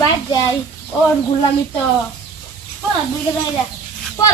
বাইর যাই, ওর গুলামি তো। পড়া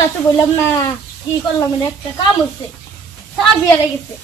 না তো বললাম না, কি করলাম একটা কাম হচ্ছে চাবি হারে গেছে।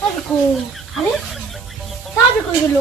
চাবি কো আরে কই গেল?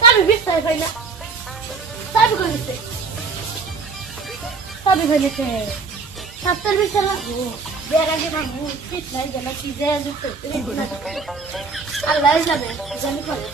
চাবি বিস্তার পাই না। চাবি কই গেছে? চাবি কই গেছে। সাতটার বিস্তার যেন কি যে আল্লাহ জানি করে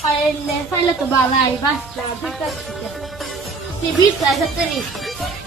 ফাইলে ফাইলে তো বালাই বাসটা বিস্তার সে বিস্তার সাতটারি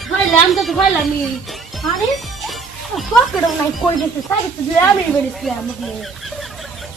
ফাইলাম তো ফাইলামি আরে, পকেটও নাই, কই গেছে? সারি তো দিয়ে আমি বেরিয়েছিলাম আমাকে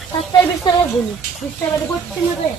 সাতটায় বিস্তার লাগবো বিস্তার বাদে করছি না রে।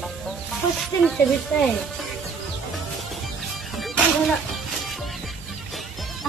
করছি নিতে বিস্তার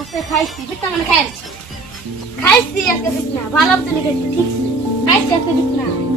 আজকে খাইছি বিস্তার মানে খাইছি। খাইছি আজকে বিস্তার ভালো তো খাইছি ঠিক খাইছি আজকে বিস্তার খাইছি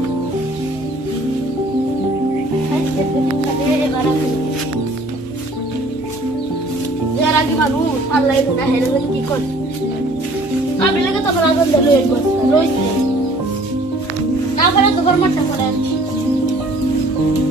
কি মানুষ আল্লাহ না হেরে কি করে? আমি লাগে তো বলা গন্ধ লই বসতা লইছে তারপরে তো গরম মাঠটা করে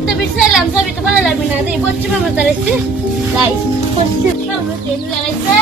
তো বিছাইলাম সবই তো ভালো লাগবে না। এই পশ্চিম আমরা তারাইছে গাইস পশ্চিম আমরা তেল লাগাইছে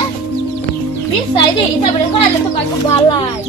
বিছাই দে, তারপরে করালে তো পাকো বালাই।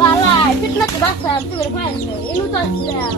বালাই ফিটনা তো বাসা তুমি পাইছো এনু তো আসলাম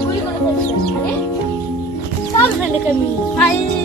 কুই করে ফেলছে আরে কমি হাই তো বালাই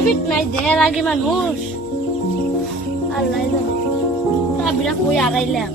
ডেবিট নাই দেয়ার আগে মানুষ। আল্লাহ সাবিরা কই আড়াইলাম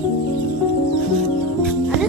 আরে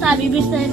সাবি বিস্তার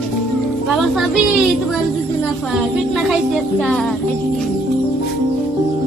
বাবা সাবি, তোমার যদি না পাই পিট না আজকা খাইছি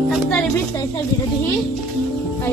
তাড়াতাড়ি বিস্তার সাবিরা, দেখি। পাই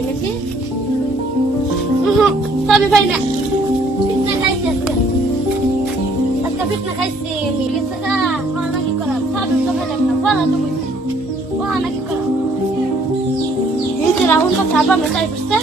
সাবি না। পিট না খাইছি আজকা। পিট না খাইছি যে রাহুল তো খাবা মেটাই বুঝতে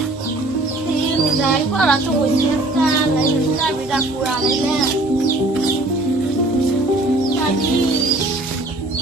তিন যাই পড়া তো বুঝছি আজকা লাই সাবিরা পুরা লাইলে সাবি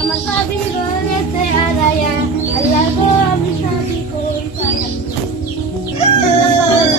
আমার সাবি রয়েছে আরায়া আল্লাহ গো আমি সাবি কোন পায়া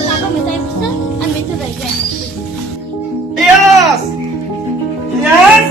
খাবা মেটাই বুঝতে আমি তো যাই যাই ইলিয়াস ইলিয়াস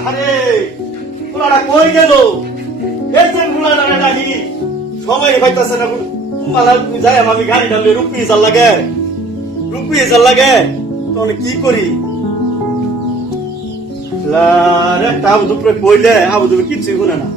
আরে পোলাটা কই গেল এই যে পোলাটা ডাকি সময় পাইতাছে না মালা যাই আমি গাড়ি ডালে রুপি চাল লাগে। রুপি চাল লাগে। তখন কি করি? তাও দুপুরে কইলে, আবু দুপুরে কিচ্ছু শুনে না।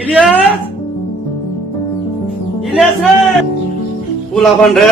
ইলিয়াস! রে!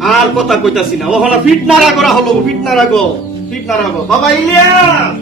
আর কথা কইতাছি না। ওখানে ফিট না রাখো ফিট না রাখো না রাখো বাবা, ইলিয়াস!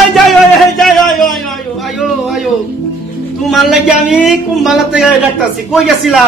এই, যাই এই, যাই আয়ো আয়ো আয়ো আয়ো তোমার লাগি আমি কুম্বালা থেকে ডাকতাছি। কই গেছিলা?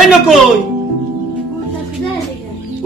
এই ন কই?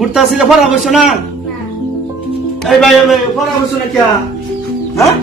উঠতাছি যে ফরা বসো না? এই ভাই ভাই, ফরা বসো না কিয়া? হ্যাঁ?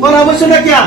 ফরা বসো না কিয়া?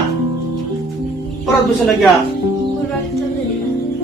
ফরা বসো না কিয়া?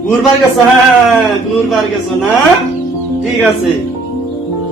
গুরবার গেছো হ্যাঁ গুরবার গেছো না? ঠিক আছে।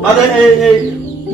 বাদে এই এই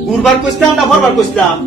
গুরবার কইছিলাম না ফরবার কইছিলাম?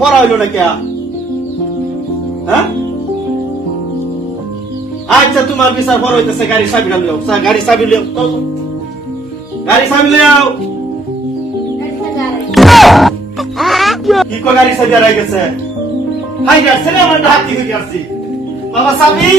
ফরা হইল না কিয়া হ্যাঁ? আচ্ছা তোমার বিচার ফর হইতেছে গাড়ি চাবি লিও গাড়ি চাবি লিও। গাড়ি চাবি লিও কি কো গাড়ি চাবি হারাই গেছে? হাই গেছে রে আমার হাতি হয়ে গেছি। বাবা চাবি।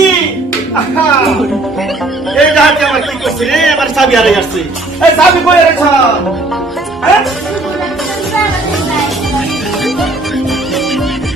এই ডাহাতি আমার কি করছে রে? আমার চাবি হারাই গেছে।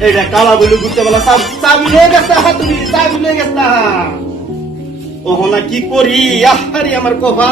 এইটা কালা বলে ঘুরতে বলা চাবি নিয়ে গেছে হা তুমি চাবি নিয়ে গেছে। হা ওহনা কি করি আহারি আমার কফা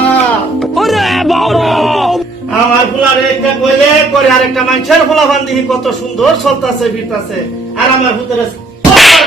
আমার ফুলারে একটা কইলে করে আরেকটা মানুষের ফুলা কত সুন্দর চলতেছে আর আমার ভিতরে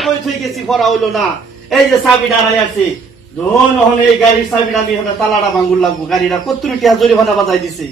কই থই গেছি হইল না। এই যে চাবি দাঁড়াই আছে ধন হন এই গাড়ির চাবিটা আমি হলে তালাটা ভাঙ্গুর লাগবো গাড়িটা কত্তরি টিয়া জরিমানা বাজাই দিছে।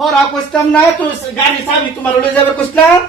পড়া কইতাম না তো গাড়ি চাবি তোমার লই যাবে কইতাম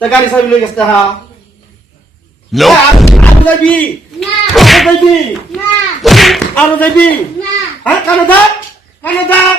তা গাড়ি চাবি লই গেছে হা। No. আরও যাবি? না। আরও যাবি? না। আরও যাবি? না। হ্যাঁ কানে দাঁত কানে দাঁত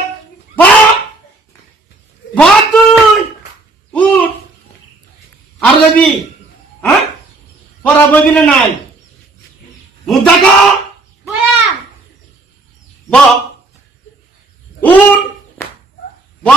ভাত তুই। আর যাবি? হ্যাঁ? পড়া বইবি না নাই। মুখ দেখো বয়া ব উঠ ব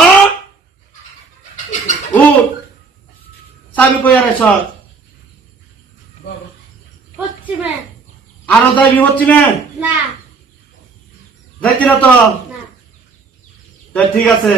উঠ চাবি কই আর সর হচ্ছে ম্যাম। আরও যাবি হচ্ছি না না। যাইতি না তো। না। তা ঠিক আছে।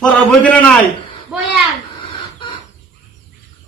পড়া বইবি না নাই?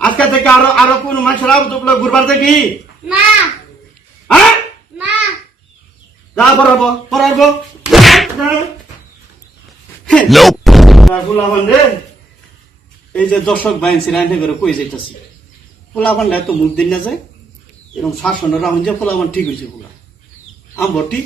আজকে থেকে আরও আরও কোন মানুষের আবু টুকলো ঘুরবার দেখি? না। হ্যাঁ? না। যা পড়াবো পড়াবো। Nope. এই যে দর্শক বাইন সিরাইন করে কই যাইতাছি? ফুলাবান এত মুখ দিন না যায়। এরকম শাসন রাহুন যে ফুলাবান ঠিক হয়েছে ফুলা আমবো ঠিক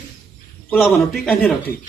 ফুলাবানও ঠিক, আইনেরও ঠিক।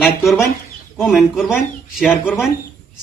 লাইক করবেন কমেন্ট করবেন শেয়ার করবেন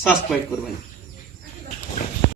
সাবস্ক্রাইব করবেন।